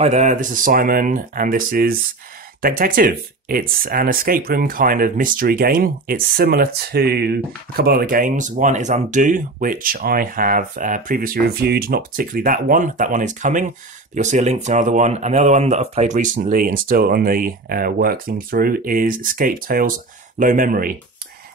Hi there, this is Simon, and this is Decktective. It's an escape room kind of mystery game. It's similar to a couple other games. One is Undo, which I have uh, previously reviewed, not particularly that one. That one is coming, but you'll see a link to another one. And the other one that I've played recently and still on the uh, working through is Escape Tales Low Memory.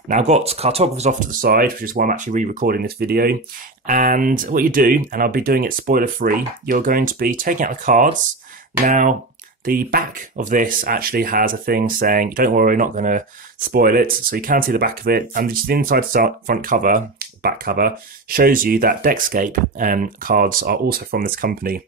Now I've got cartographers off to the side, which is why I'm actually re-recording this video. And what you do, and I'll be doing it spoiler free, you're going to be taking out the cards. Now, the back of this actually has a thing saying, don't worry, we're not going to spoil it. So you can see the back of it. And the inside front cover, back cover, shows you that Deckscape um, cards are also from this company.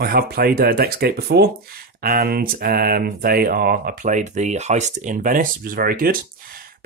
I have played uh, Deckscape before, and um, they are, I played the Heist in Venice, which was very good.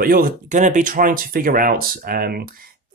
But you're going to be trying to figure out um,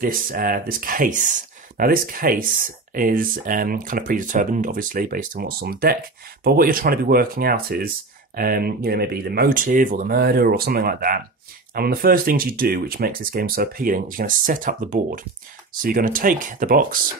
this uh, this case. Now, this case is um, kind of predetermined, obviously, based on what's on the deck. But what you're trying to be working out is, um, you know, maybe the motive or the murder or something like that. And one of the first things you do, which makes this game so appealing, is you're going to set up the board. So you're going to take the box,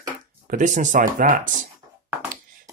put this inside that.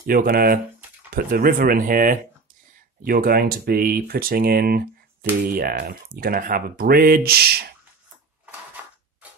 You're going to put the river in here. You're going to be putting in the uh, you're going to have a bridge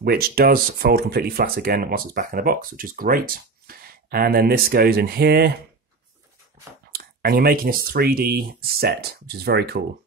which does fold completely flat again once it's back in the box which is great. And then this goes in here and you're making this 3d set which is very cool.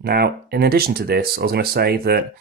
Now in addition to this i was going to say that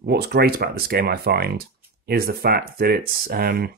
what's great about this game i find is the fact that it's um,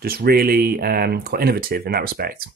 just really um, quite innovative in that respect.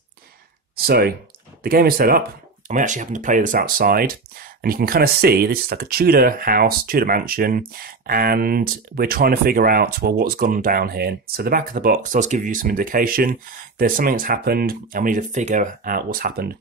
So the game is set up and we actually happen to play this outside. And you can kind of see this is like a Tudor house, Tudor mansion, and we're trying to figure out well what's gone down here. So the back of the box does give you some indication. There's something that's happened, and we need to figure out what's happened.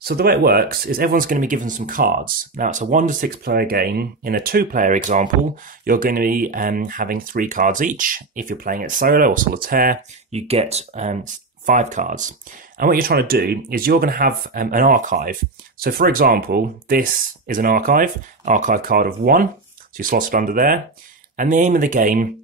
So the way it works is everyone's going to be given some cards. Now it's a one to six player game. In a two player example, you're going to be um, having three cards each. If you're playing it solo or solitaire, you get um, five cards. And what you're trying to do is you're going to have um, an archive. So, for example, this is an archive, archive card of one. So you slot it under there. And the aim of the game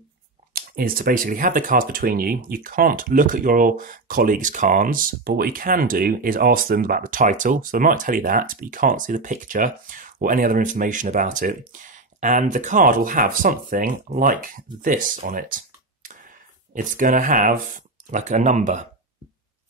is to basically have the cards between you. You can't look at your colleagues' cards, but what you can do is ask them about the title. So they might tell you that, but you can't see the picture or any other information about it. And the card will have something like this on it. It's going to have like a number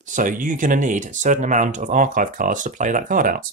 so you're going to need a certain amount of archive cards to play that card out.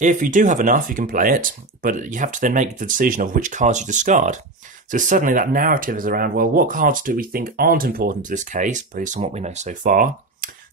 If you do have enough, you can play it, but you have to then make the decision of which cards you discard. So suddenly that narrative is around, well, what cards do we think aren't important to this case, based on what we know so far,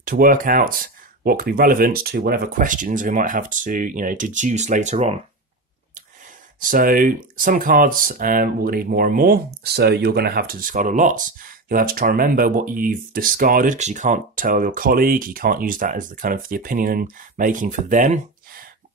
to work out what could be relevant to whatever questions we might have to, you know, deduce later on. So some cards um, will need more and more, so you're going to have to discard a lot. You'll have to try and remember what you've discarded because you can't tell your colleague. You can't use that as the kind of the opinion making for them.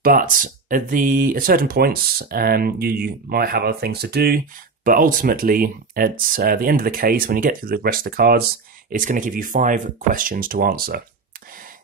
But at the at certain points, um, you, you might have other things to do. But ultimately, at uh, the end of the case, when you get through the rest of the cards, it's going to give you five questions to answer.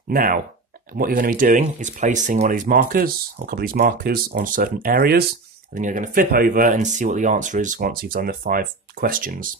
Now, what you're going to be doing is placing one of these markers, or a couple of these markers, on certain areas. And then you're going to flip over and see what the answer is once you've done the five questions.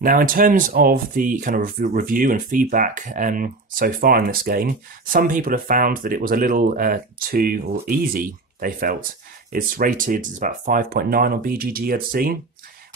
Now, in terms of the kind of review and feedback um, so far in this game, some people have found that it was a little uh, too easy, they felt. It's rated as about 5.9 on BGG, I'd seen,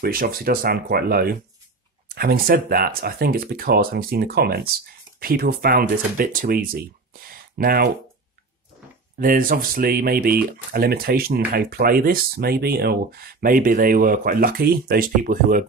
which obviously does sound quite low. Having said that, I think it's because, having seen the comments, people found it a bit too easy. Now, there's obviously maybe a limitation in how you play this, maybe, or maybe they were quite lucky, those people who were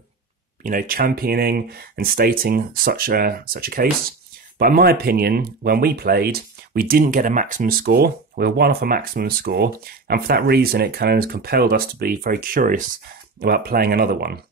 you know, championing and stating such a such a case. But in my opinion, when we played, we didn't get a maximum score. We were one off a maximum score, and for that reason, it kind of compelled us to be very curious about playing another one.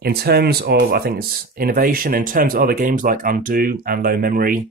In terms of, I think it's innovation. In terms of other games like Undo and Low Memory,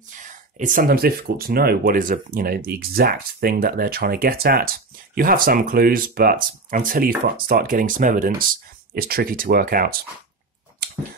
it's sometimes difficult to know what is a you know the exact thing that they're trying to get at. You have some clues, but until you start getting some evidence, it's tricky to work out.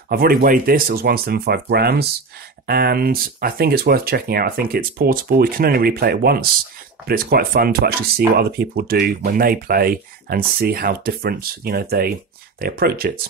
I've already weighed this, it was 175 grams, and I think it's worth checking out. I think it's portable, you can only replay it once, but it's quite fun to actually see what other people do when they play and see how different, you know, they, they approach it.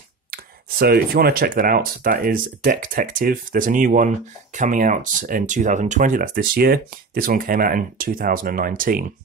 So if you want to check that out, that is Decktective. There's a new one coming out in 2020. That's this year. This one came out in 2019.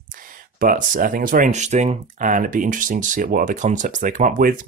But I think it's very interesting, and it'd be interesting to see what other concepts they come up with.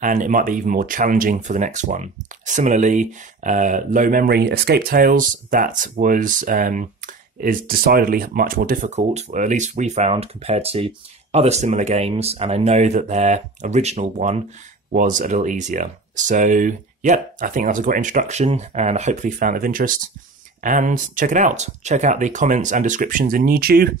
And it might be even more challenging for the next one. Similarly, uh, low memory escape tales that was um, is decidedly much more difficult, or at least we found compared to other similar games. And I know that their original one was a little easier. So, yeah, I think that's a great introduction and I hopefully found of interest. And check it out. Check out the comments and descriptions in YouTube.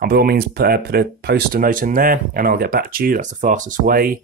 And by all means, put, put a post a note in there and I'll get back to you. That's the fastest way.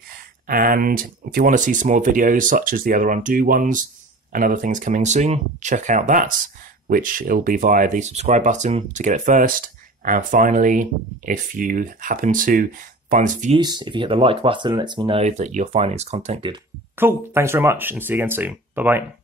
And if you want to see some more videos, such as the other undo ones and other things coming soon, check out that, which it'll be via the subscribe button to get it first. And finally, if you happen to find views. if you hit the like button, it lets me know that you're finding this content good. Cool. Thanks very much and see you again soon. Bye bye.